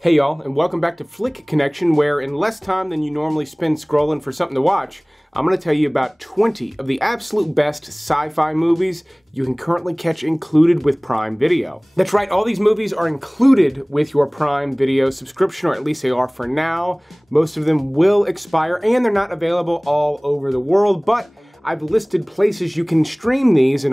Hey y'all, and welcome back to Flick Connection, where in less time than you normally spend scrolling for something to watch, I'm going to tell you about 20 of the absolute best sci-fi movies you can currently catch included with Prime Video. That's right, all these movies are included with your Prime Video subscription, or at least they are for now. Most of them will expire, and they're not available all over the world, but I've listed places you can stream these in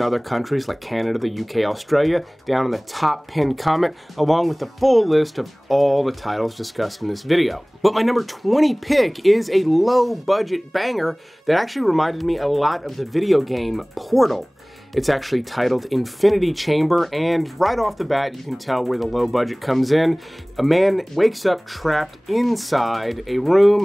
other countries like Canada, the UK, Australia, down in the top pinned comment, along with the full list of all the titles discussed in this video. But my number 20 pick is a low budget banger that actually reminded me a lot of the video game Portal. It's actually titled Infinity Chamber, and right off the bat, you can tell where the low budget comes in. A man wakes up trapped inside a room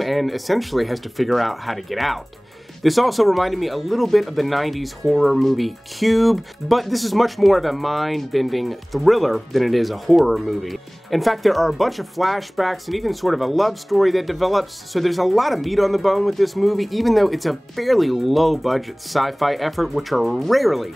and essentially has to figure out how to get out. This also reminded me a little bit of the 90s horror movie Cube, but this is much more of a mind-bending thriller than it is a horror movie. In fact, there are a bunch of flashbacks and even sort of a love story that develops, so there's a lot of meat on the bone with this movie, even though it's a fairly low-budget sci-fi effort, which are rarely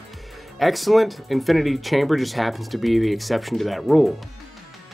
excellent. Infinity Chamber just happens to be the exception to that rule.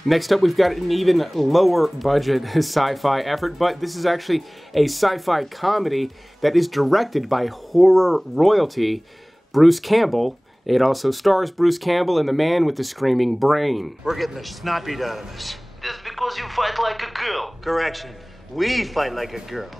Next up, we've got an even lower budget sci-fi effort, but this is actually a sci-fi comedy that is directed by horror royalty Bruce Campbell. It also stars Bruce Campbell and the man with the screaming brain. We're getting the snot beat out of us. That's because you fight like a girl. Correction. We fight like a girl.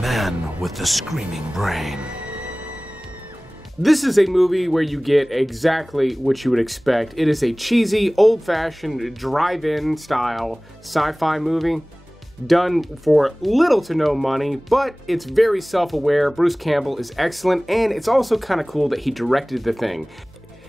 Man with the screaming brain. This is a movie where you get exactly what you would expect. It is a cheesy, old-fashioned, drive-in style sci-fi movie done for little to no money, but it's very self-aware. Bruce Campbell is excellent, and it's also kind of cool that he directed the thing.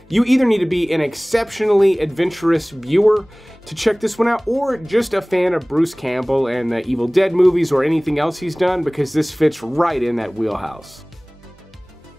You either need to be an exceptionally adventurous viewer to check this one out, or just a fan of Bruce Campbell and the Evil Dead movies or anything else he's done, because this fits right in that wheelhouse.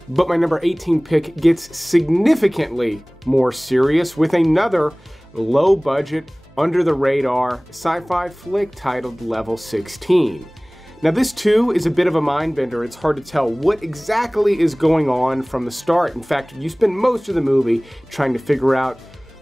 But my number 18 pick gets significantly more serious with another low budget, under the radar sci fi flick titled Level 16. Now, this too is a bit of a mind bender. It's hard to tell what exactly is going on from the start. In fact, you spend most of the movie trying to figure out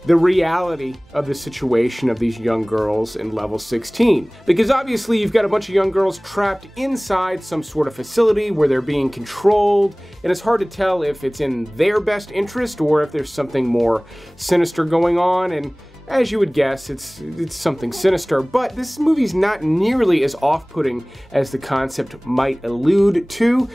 the reality of the situation of these young girls in level 16. Because obviously you've got a bunch of young girls trapped inside some sort of facility where they're being controlled, and it's hard to tell if it's in their best interest or if there's something more sinister going on, and as you would guess, it's it's something sinister, but this movie's not nearly as off-putting as the concept might allude to.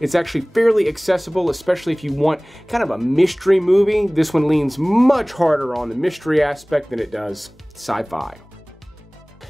It's actually fairly accessible, especially if you want kind of a mystery movie. This one leans much harder on the mystery aspect than it does sci-fi.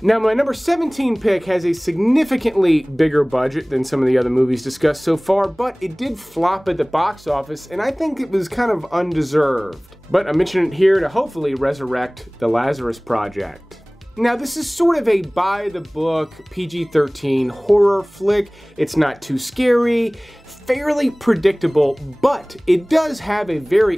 Now, my number 17 pick has a significantly bigger budget than some of the other movies discussed so far, but it did flop at the box office, and I think it was kind of undeserved. But I mention it here to hopefully resurrect the Lazarus Project. Now, this is sort of a by the book PG 13 horror flick. It's not too scary, fairly predictable, but it does have a very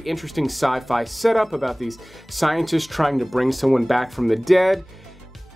interesting sci fi setup about these scientists trying to bring someone back from the dead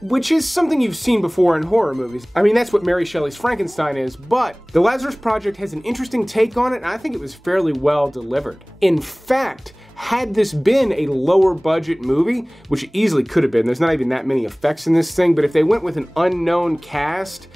which is something you've seen before in horror movies. I mean, that's what Mary Shelley's Frankenstein is, but The Lazarus Project has an interesting take on it, and I think it was fairly well delivered. In fact, had this been a lower budget movie, which it easily could have been, there's not even that many effects in this thing, but if they went with an unknown cast,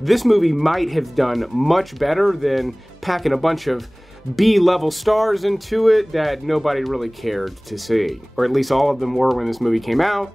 this movie might have done much better than packing a bunch of B-level stars into it that nobody really cared to see. Or at least all of them were when this movie came out.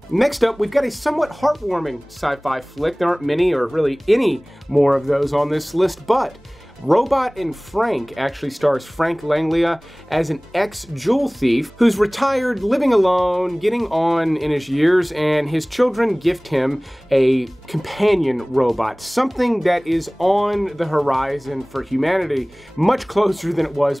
Next up, we've got a somewhat heartwarming sci-fi flick. There aren't many or really any more of those on this list, but Robot and Frank actually stars Frank Langella as an ex-jewel thief who's retired, living alone, getting on in his years, and his children gift him a companion robot, something that is on the horizon for humanity, much closer than it was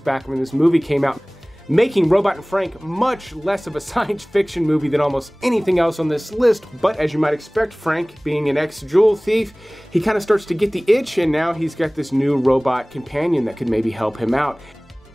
back when this movie came out making Robot and Frank much less of a science fiction movie than almost anything else on this list. But as you might expect, Frank being an ex-jewel thief, he kind of starts to get the itch and now he's got this new robot companion that could maybe help him out.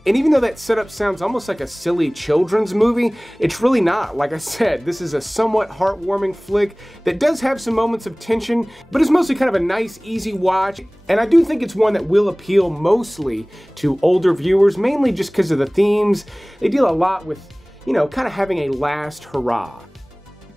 And even though that setup sounds almost like a silly children's movie, it's really not. Like I said, this is a somewhat heartwarming flick that does have some moments of tension, but it's mostly kind of a nice, easy watch. And I do think it's one that will appeal mostly to older viewers, mainly just because of the themes. They deal a lot with, you know, kind of having a last hurrah.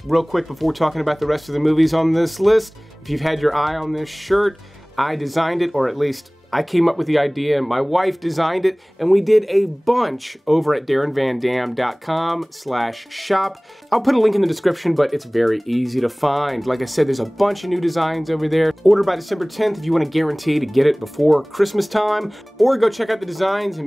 real quick before talking about the rest of the movies on this list, if you've had your eye on this shirt, I designed it, or at least I came up with the idea, and my wife designed it, and we did a bunch over at darrenvandam.com slash shop. I'll put a link in the description, but it's very easy to find. Like I said, there's a bunch of new designs over there. Order by December 10th if you want to guarantee to get it before Christmas time, or go check out the designs and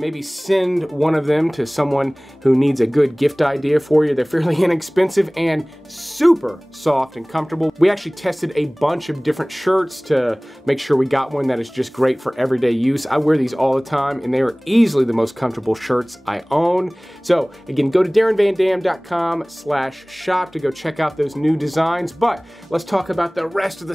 maybe send one of them to someone who needs a good gift idea for you. They're fairly inexpensive and super soft and comfortable. We actually tested a bunch of different shirts to make sure we got one that is just great for everyone everyday use. I wear these all the time and they are easily the most comfortable shirts I own. So again, go to darrenvandam.com slash shop to go check out those new designs. But let's talk about the rest of the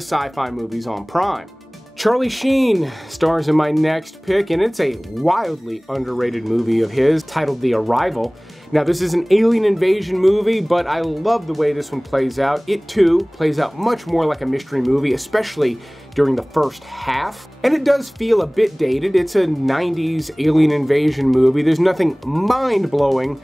sci-fi movies on Prime. Charlie Sheen stars in my next pick, and it's a wildly underrated movie of his titled The Arrival. Now, this is an alien invasion movie, but I love the way this one plays out. It too plays out much more like a mystery movie, especially during the first half. And it does feel a bit dated. It's a 90s alien invasion movie. There's nothing mind-blowing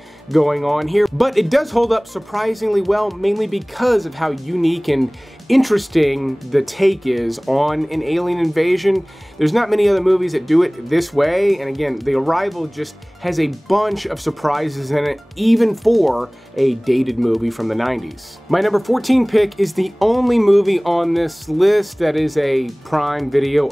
going on here, but it does hold up surprisingly well, mainly because of how unique and interesting the take is on an alien invasion. There's not many other movies that do it this way, and again, The Arrival just has a bunch of surprises in it, even for a dated movie from the 90s. My number 14 pick is the only movie on this list that is a Prime Video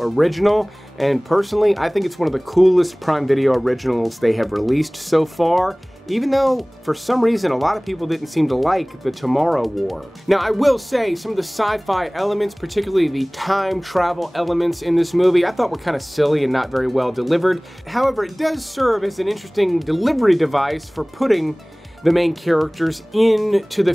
original, and personally, I think it's one of the coolest Prime Video originals they have released so far even though for some reason a lot of people didn't seem to like the Tomorrow War. Now I will say some of the sci-fi elements, particularly the time travel elements in this movie, I thought were kind of silly and not very well delivered. However, it does serve as an interesting delivery device for putting the main characters into the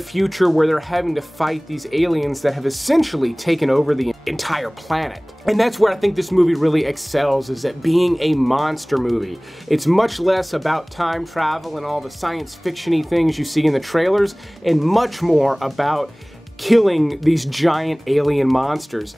future where they're having to fight these aliens that have essentially taken over the entire planet. And that's where I think this movie really excels, is at being a monster movie. It's much less about time travel and all the science fictiony things you see in the trailers, and much more about killing these giant alien monsters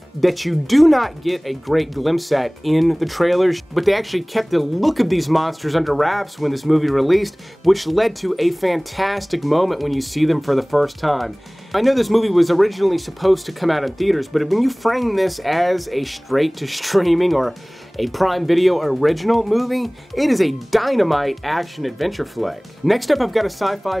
that you do not get a great glimpse at in the trailers, but they actually kept the look of these monsters under wraps when this movie released, which led to a fantastic moment when you see them for the first time. I know this movie was originally supposed to come out in theaters, but when you frame this as a straight to streaming or a Prime Video original movie, it is a dynamite action adventure flick. Next up, I've got a sci-fi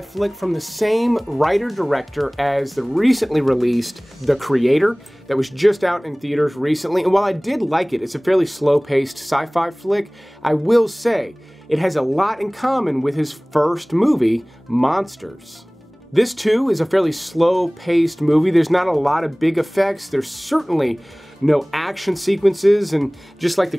flick from the same writer-director as the recently released The Creator that was just out in theaters recently. And while I did like it, it's a fairly slow-paced sci-fi flick, I will say it has a lot in common with his first movie, Monsters. This too is a fairly slow-paced movie. There's not a lot of big effects. There's certainly no action sequences, and just like the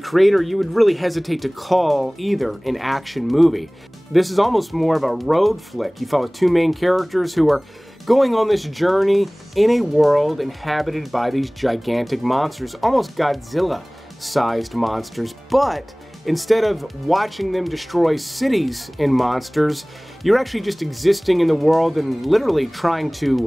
creator, you would really hesitate to call either an action movie. This is almost more of a road flick. You follow two main characters who are going on this journey in a world inhabited by these gigantic monsters, almost Godzilla sized monsters, but instead of watching them destroy cities in monsters, you're actually just existing in the world and literally trying to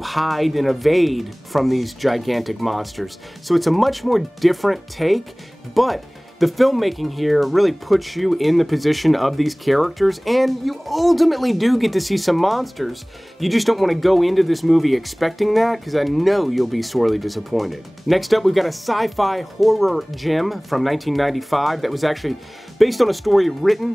hide and evade from these gigantic monsters. So it's a much more different take, but the filmmaking here really puts you in the position of these characters, and you ultimately do get to see some monsters. You just don't want to go into this movie expecting that, because I know you'll be sorely disappointed. Next up, we've got a sci-fi horror gem from 1995 that was actually based on a story written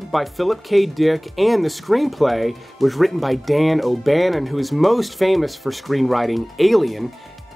by Philip K. Dick, and the screenplay was written by Dan O'Bannon, who is most famous for screenwriting Alien,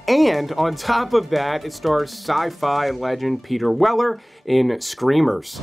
and on top of that, it stars sci-fi legend Peter Weller in Screamers.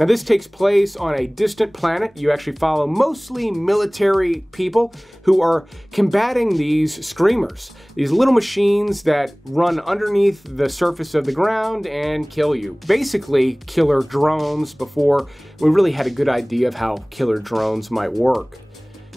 Now this takes place on a distant planet. You actually follow mostly military people who are combating these screamers. These little machines that run underneath the surface of the ground and kill you. Basically killer drones before we really had a good idea of how killer drones might work.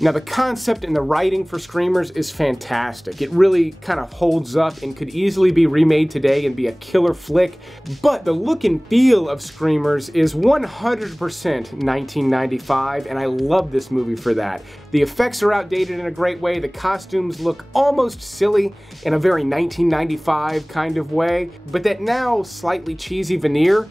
Now, the concept and the writing for Screamers is fantastic. It really kind of holds up and could easily be remade today and be a killer flick. But the look and feel of Screamers is 100% 1995, and I love this movie for that. The effects are outdated in a great way, the costumes look almost silly in a very 1995 kind of way, but that now slightly cheesy veneer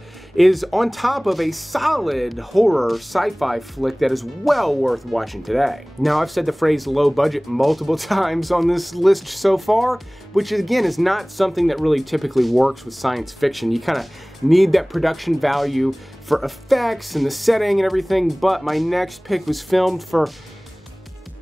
is on top of a solid horror sci-fi flick that is well worth watching today. Now I've said the phrase low budget multiple times on this list so far, which again is not something that really typically works with science fiction. You kind of need that production value for effects and the setting and everything, but my next pick was filmed for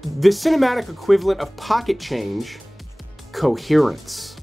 the cinematic equivalent of pocket change, coherence.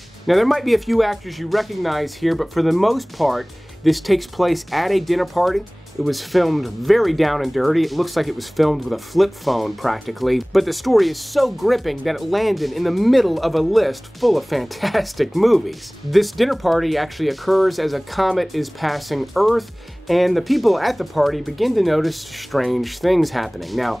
Now there might be a few actors you recognize here, but for the most part, this takes place at a dinner party. It was filmed very down and dirty. It looks like it was filmed with a flip phone practically, but the story is so gripping that it landed in the middle of a list full of fantastic movies. This dinner party actually occurs as a comet is passing Earth and the people at the party begin to notice strange things happening. Now,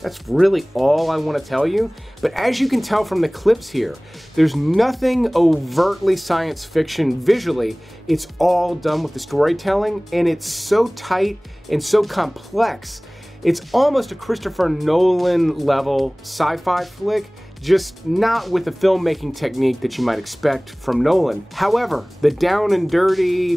that's really all I want to tell you, but as you can tell from the clips here, there's nothing overtly science fiction visually. It's all done with the storytelling, and it's so tight and so complex. It's almost a Christopher Nolan level sci-fi flick just not with the filmmaking technique that you might expect from Nolan. However, the down and dirty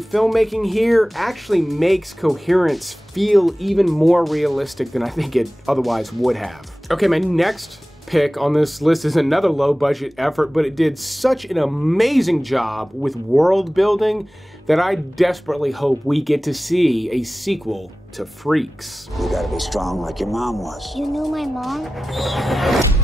filmmaking here actually makes Coherence feel even more realistic than I think it otherwise would have. Okay, my next pick on this list is another low budget effort, but it did such an amazing job with world building that I desperately hope we get to see a sequel to Freaks. You gotta be strong like your mom was. You knew my mom?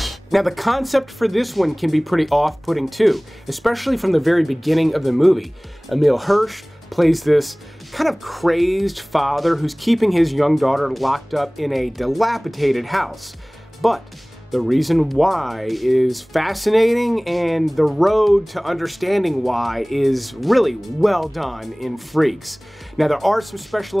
Now the concept for this one can be pretty off-putting too, especially from the very beginning of the movie. Emile Hirsch plays this kind of crazed father who's keeping his young daughter locked up in a dilapidated house. But the reason why is fascinating and the road to understanding why is really well done in Freaks. Now there are some special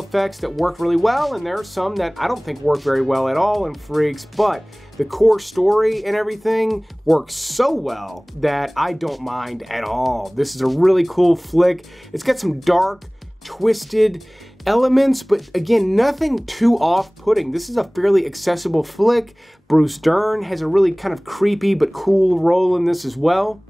effects that work really well and there are some that I don't think work very well at all in Freaks, but the core story and everything works so well that I don't mind at all. This is a really cool flick. It's got some dark, twisted, elements, but again, nothing too off-putting. This is a fairly accessible flick. Bruce Dern has a really kind of creepy but cool role in this as well.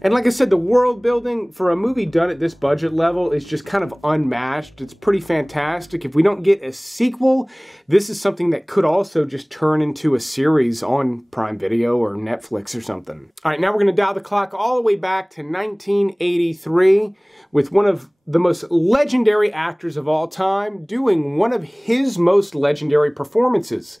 And like I said, the world building for a movie done at this budget level is just kind of unmatched. It's pretty fantastic. If we don't get a sequel, this is something that could also just turn into a series on Prime Video or Netflix or something. All right, now we're going to dial the clock all the way back to 1983 with one of the most legendary actors of all time doing one of his most legendary performances.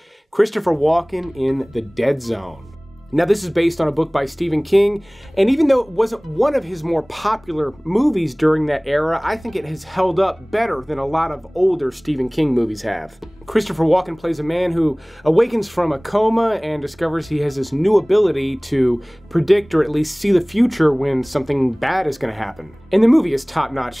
Christopher Walken in The Dead Zone. Now, this is based on a book by Stephen King, and even though it wasn't one of his more popular movies during that era, I think it has held up better than a lot of older Stephen King movies have. Christopher Walken plays a man who awakens from a coma and discovers he has this new ability to predict or at least see the future when something bad is going to happen. And the movie is top-notch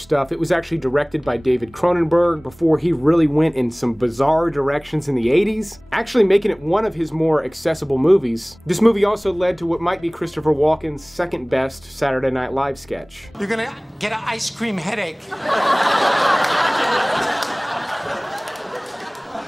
stuff. It was actually directed by David Cronenberg before he really went in some bizarre directions in the 80s, actually making it one of his more accessible movies. This movie also led to what might be Christopher Walken's second best Saturday Night Live sketch. You're gonna get an ice cream headache.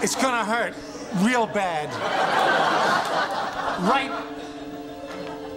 It's gonna hurt real bad. Right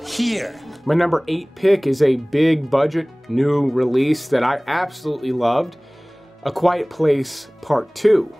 here. My number eight pick is a big budget new release that I absolutely loved A Quiet Place Part 2.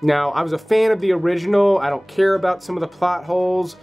Now, I was a fan of the original. I don't care about some of the plot holes.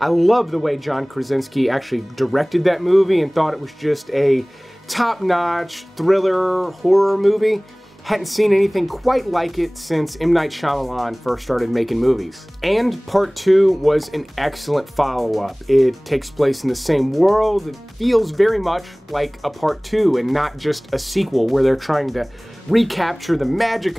I love the way John Krasinski actually directed that movie and thought it was just a top-notch thriller horror movie hadn't seen anything quite like it since M. Night Shyamalan first started making movies. And part two was an excellent follow-up. It takes place in the same world, it feels very much like a part two and not just a sequel where they're trying to recapture the magic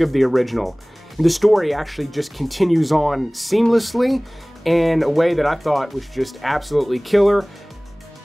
of the original. The story actually just continues on seamlessly in a way that I thought was just absolutely killer.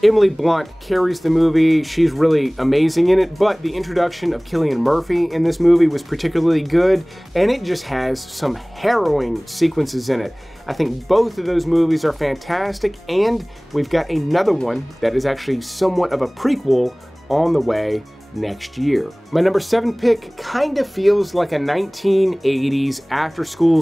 Emily Blunt carries the movie. She's really amazing in it, but the introduction of Cillian Murphy in this movie was particularly good, and it just has some harrowing sequences in it. I think both of those movies are fantastic, and we've got another one that is actually somewhat of a prequel on the way next year. My number seven pick kind of feels like a 1980s after school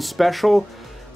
special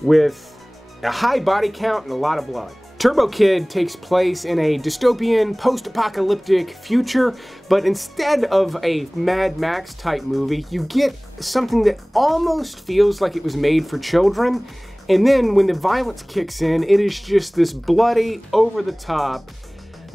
with a high body count and a lot of blood. Turbo Kid takes place in a dystopian, post-apocalyptic future, but instead of a Mad Max type movie, you get something that almost feels like it was made for children. And then when the violence kicks in, it is just this bloody, over-the-top,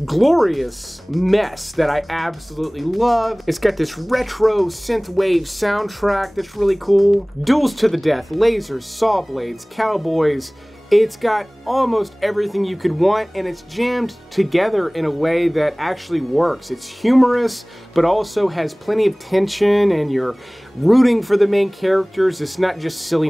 glorious mess that I absolutely love. It's got this retro synthwave soundtrack that's really cool. Duels to the death, lasers, saw blades, cowboys, it's got almost everything you could want and it's jammed together in a way that actually works. It's humorous, but also has plenty of tension and you're rooting for the main characters. It's not just silly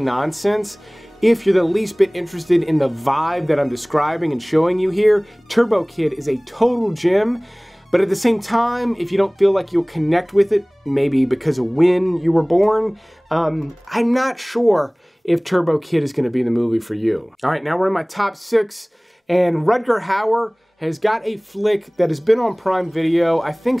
nonsense. If you're the least bit interested in the vibe that I'm describing and showing you here, Turbo Kid is a total gem. But at the same time, if you don't feel like you'll connect with it, maybe because of when you were born, um, I'm not sure if Turbo Kid is going to be the movie for you. All right, now we're in my top six, and Rutger Hauer has got a flick that has been on Prime Video, I think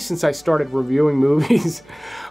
since I started reviewing movies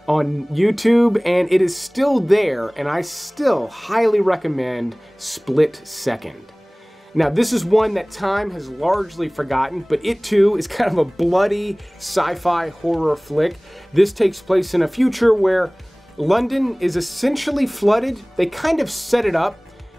on YouTube, and it is still there, and I still highly recommend Split Second. Now, this is one that time has largely forgotten, but it too is kind of a bloody sci-fi horror flick. This takes place in a future where London is essentially flooded. They kind of set it up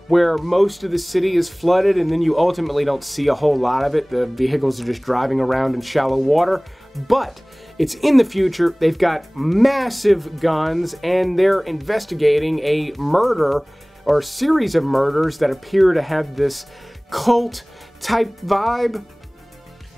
where most of the city is flooded and then you ultimately don't see a whole lot of it. The vehicles are just driving around in shallow water. But it's in the future. They've got massive guns and they're investigating a murder or series of murders that appear to have this cult type vibe.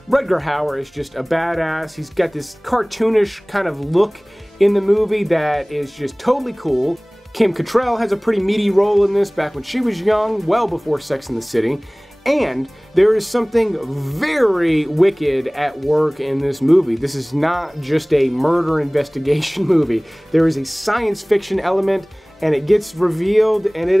Rutger Hauer is just a badass. He's got this cartoonish kind of look in the movie that is just totally cool. Kim Cattrall has a pretty meaty role in this back when she was young, well before Sex in the City. And there is something very wicked at work in this movie. This is not just a murder investigation movie. There is a science fiction element, and it gets revealed, and it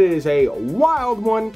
is a wild one.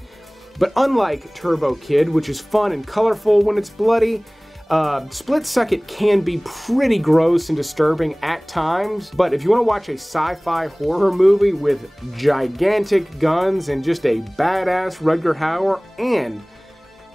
But unlike Turbo Kid, which is fun and colorful when it's bloody, uh, Split Second can be pretty gross and disturbing at times, but if you want to watch a sci-fi horror movie with gigantic guns and just a badass Rutger Hauer and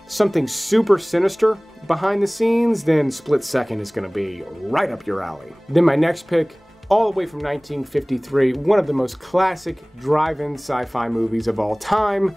something super sinister behind the scenes, then Split Second is going to be right up your alley. Then my next pick, all the way from 1953, one of the most classic drive-in sci-fi movies of all time,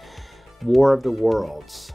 War of the Worlds.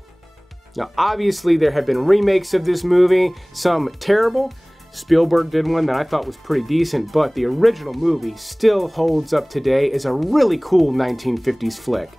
Now, obviously, there have been remakes of this movie, some terrible. Spielberg did one that I thought was pretty decent, but the original movie still holds up today as a really cool 1950s flick.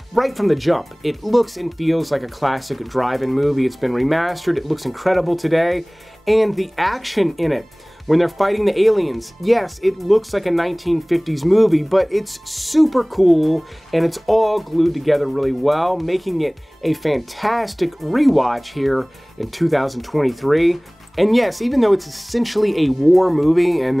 Right from the jump, it looks and feels like a classic drive-in movie. It's been remastered, it looks incredible today, and the action in it when they're fighting the aliens. Yes, it looks like a 1950s movie, but it's super cool and it's all glued together really well, making it a fantastic rewatch here in 2023. And yes, even though it's essentially a war movie and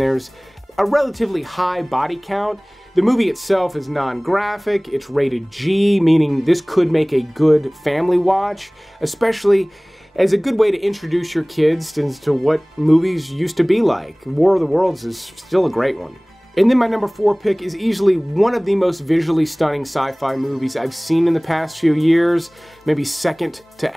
there's a relatively high body count, the movie itself is non-graphic, it's rated G, meaning this could make a good family watch, especially as a good way to introduce your kids to what movies used to be like. War of the Worlds is still a great one. And then my number four pick is easily one of the most visually stunning sci-fi movies I've seen in the past few years, maybe second to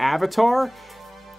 Avatar,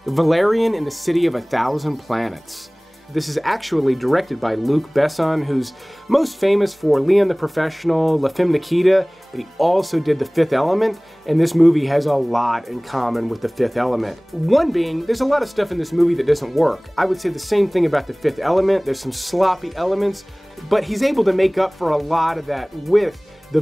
Valerian in the City of a Thousand Planets. This is actually directed by Luc Besson, who's most famous for Leon the Professional, La Femme Nikita, but he also did The Fifth Element, and this movie has a lot in common with The Fifth Element. One being, there's a lot of stuff in this movie that doesn't work. I would say the same thing about The Fifth Element. There's some sloppy elements, but he's able to make up for a lot of that with the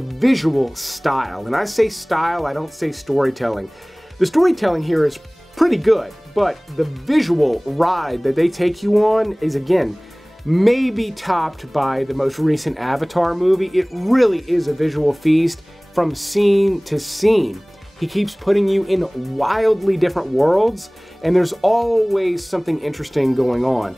visual style. And I say style, I don't say storytelling. The storytelling here is pretty good but the visual ride that they take you on is, again, maybe topped by the most recent Avatar movie. It really is a visual feast from scene to scene. He keeps putting you in wildly different worlds, and there's always something interesting going on.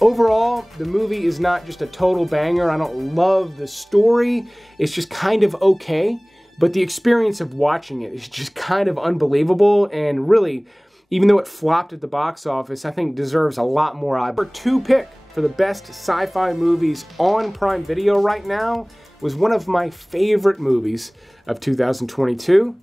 Overall, the movie is not just a total banger. I don't love the story, it's just kind of okay. But the experience of watching it is just kind of unbelievable and really, even though it flopped at the box office, I think deserves a lot more. Number two pick for the best sci-fi movies on Prime Video right now was one of my favorite movies of 2022,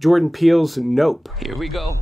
Jordan Peele's Nope. Here we go.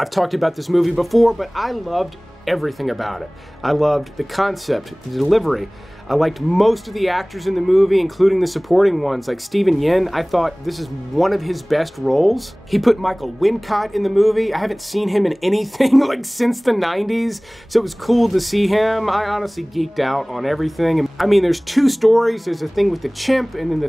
I've talked about this movie before, but I loved everything about it. I loved the concept, the delivery. I liked most of the actors in the movie, including the supporting ones, like Steven Yeun. I thought this is one of his best roles. He put Michael Wincott in the movie. I haven't seen him in anything like since the 90s, so it was cool to see him. I honestly geeked out on everything. I mean, there's two stories. There's a thing with the chimp and then the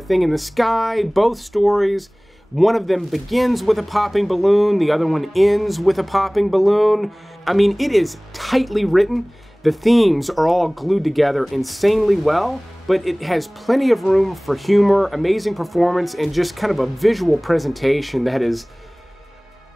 thing in the sky. Both stories one of them begins with a popping balloon, the other one ends with a popping balloon. I mean, it is tightly written. The themes are all glued together insanely well, but it has plenty of room for humor, amazing performance, and just kind of a visual presentation that is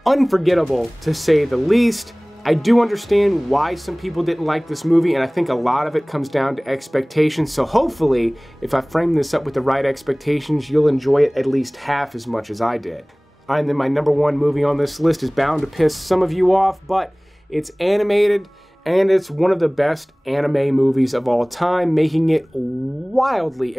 unforgettable to say the least. I do understand why some people didn't like this movie, and I think a lot of it comes down to expectations. So hopefully, if I frame this up with the right expectations, you'll enjoy it at least half as much as I did. And then my number one movie on this list is bound to piss some of you off, but it's animated and it's one of the best anime movies of all time, making it wildly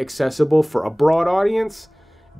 accessible for a broad audience.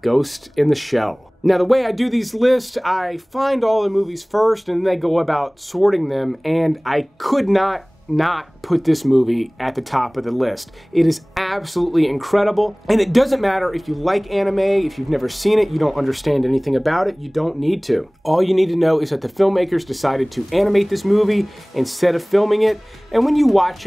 Ghost in the Shell. Now, the way I do these lists, I find all the movies first and then I go about sorting them, and I could not not put this movie at the top of the list. It is absolutely incredible, and it doesn't matter if you like anime, if you've never seen it, you don't understand anything about it, you don't need to. All you need to know is that the filmmakers decided to animate this movie instead of filming it, and when you watch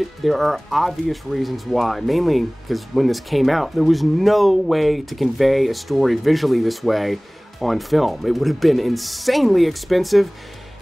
it, there are obvious reasons why, mainly because when this came out, there was no way to convey a story visually this way on film. It would have been insanely expensive,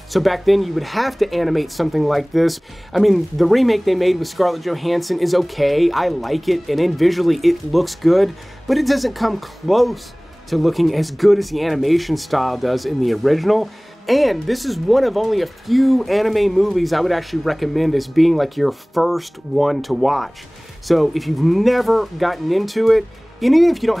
so back then you would have to animate something like this. I mean, the remake they made with Scarlett Johansson is okay, I like it, and then visually it looks good, but it doesn't come close to looking as good as the animation style does in the original. And this is one of only a few anime movies I would actually recommend as being like your first one to watch. So if you've never gotten into it, and even if you don't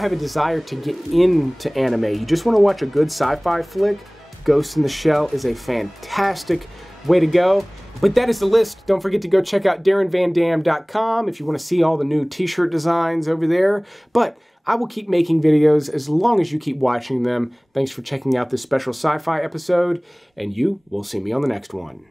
have a desire to get into anime, you just want to watch a good sci-fi flick, Ghost in the Shell is a fantastic way to go. But that is the list. Don't forget to go check out DarrenVanDam.com if you want to see all the new t-shirt designs over there. But I will keep making videos as long as you keep watching them. Thanks for checking out this special sci-fi episode, and you will see me on the next one.